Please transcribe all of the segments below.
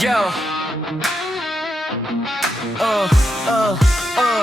Yo uh, uh, uh.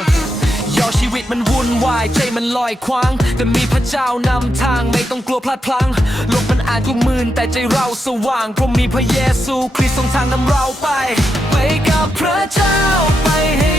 ยอชีวิตมันวุ่นวาย ใจมันลอยคว้าง แต่มีพระเจ้านำทางไม่ต้องกลัวพลาดพลั้งโลกมันอาจกลุ่มมืนแต่ใจเราสว่างเพราะมีพระเยซู คริสต์ทรงทางนำเราไป ไปกับพระเจ้าไปให้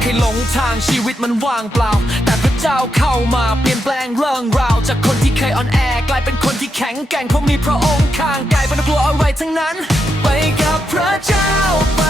เมื่อก่อนเคยหลงทางชีวิตมันว่างเปล่า แต่พระเจ้าเข้ามาเปลี่ยนแปลงเรื่องราว จากคนที่เคยอ่อนแอกลายเป็นคนที่แข็งแกร่งเพราะมีพระองค์ข้างกายไม่ต้องกลัวอะไรทั้งนั้น ไปกับพระเจ้าไป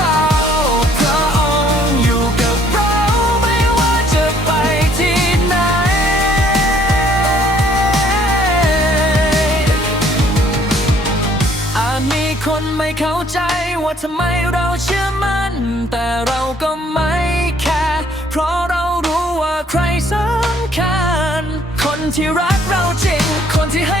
เข้าใจว่าทำไมเราเชื่อมัน แต่เราก็ไม่แคร์เพราะเรารู้ว่าใครสำคัญ คนที่รักเราจริง คนที่ให้